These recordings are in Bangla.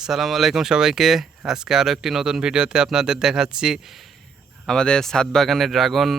আসসালামু আলাইকুম সবাইকে। আজকে আরও একটি নতুন ভিডিওতে আপনাদের দেখাচ্ছি আমাদের সাত বাগানের ড্রাগন।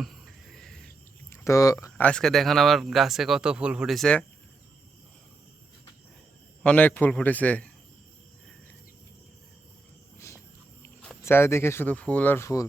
তো আজকে দেখুন আমার গাছে কত ফুল ফুটেছে। অনেক ফুল ফুটেছে। চারিদিকে শুধু ফুল আর ফুল।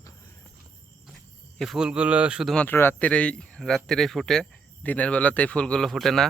এই ফুলগুলো শুধুমাত্র রাত্রিরেই রাত্রিরেই ফুটে, দিনের বেলাতে এই ফুলগুলো ফুটে না।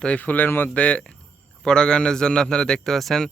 তো এই ফুলের মধ্যে পরাগায়নের জন্য আপনারা দেখতে পাচ্ছেন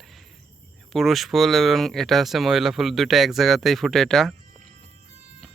পুরুষ ফুল এবং এটা হচ্ছে মহিলা ফুল। দুইটা এক জায়গাতেই ফুটে এটা।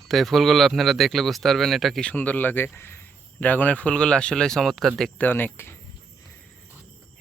তো এই ফুলগুলো আপনারা দেখলে বুঝতে পারবেন এটা কি সুন্দর লাগে। ড্রাগনের ফুলগুলো আসলে চমৎকার দেখতে অনেক।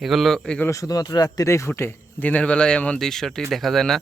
এগুলো এগুলো শুধুমাত্র রাত্রিরেই ফুটে। দিনের বেলায় এমন দৃশ্যটি দেখা যায় না।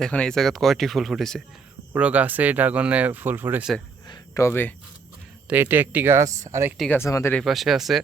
দেখুন, এই জায়গায় কয়টি ফুল ফুটেছে। পুরো গাছে ড্রাগনে ফুল ফুটেছে। টবে। তো এটি একটি গাছ আর একটি গাছ আমাদের এই পাশে আছে।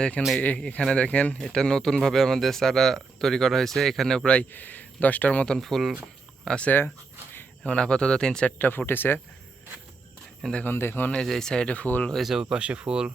দেখেন এখানে দেখেন, এটা নতুনভাবে আমাদের চারা তৈরি করা হয়েছে। এখানে প্রায় দশটার মতন ফুল আছে। এখন আপাতত তিন চারটা ফুটেছে। দেখুন দেখুন, এই যে এই সাইডে ফুল, এই যে ওই পাশে ফুল।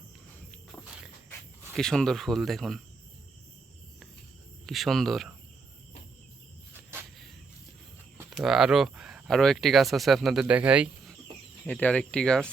কি সুন্দর ফুল, দেখুন। কি সুন্দর। তো আরও আরও একটি গাছ আছে আপনাদের দেখাই। এটা আরেকটি গাছ।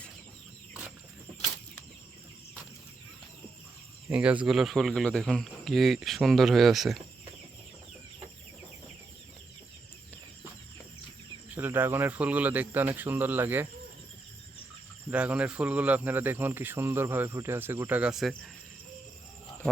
এই গাছগুলোর ফুলগুলো দেখুন, কি সুন্দর হয়ে আছে। আসলে ড্রাগনের ফুলগুলো দেখতে অনেক সুন্দর লাগে। ড্রাগনের ফুলগুলো আপনারা দেখুন, কি সুন্দরভাবে ফুটে আছে গোটা গাছে।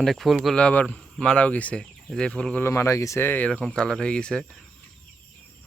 অনেক ফুলগুলো আবার মারাও গেছে। যে ফুলগুলো মারা গেছে, এরকম কালার হয়ে গেছে।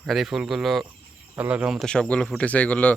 আর এই ফুলগুলো আল্লাহর রহমতে সবগুলো ফুটেছে, এগুলো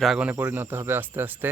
ড্রাগনে পরিণত হবে আস্তে আস্তে।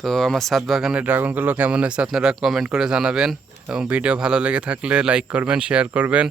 তো আমার সাত বাগানের ড্রাগনগুলো কেমন হয়েছে আপনারা কমেন্ট করে জানাবেন এবং ভিডিও ভালো লেগে থাকলে লাইক করবেন শেয়ার করবেন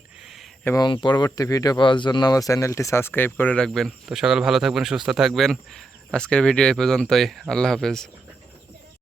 এবং পরবর্তী ভিডিও পাওয়ার জন্য আমার চ্যানেলটি সাবস্ক্রাইব করে রাখবেন। তো সকাল ভালো থাকবেন, সুস্থ থাকবেন। আজকের ভিডিও এই পর্যন্তই। আল্লাহ হাফেজ।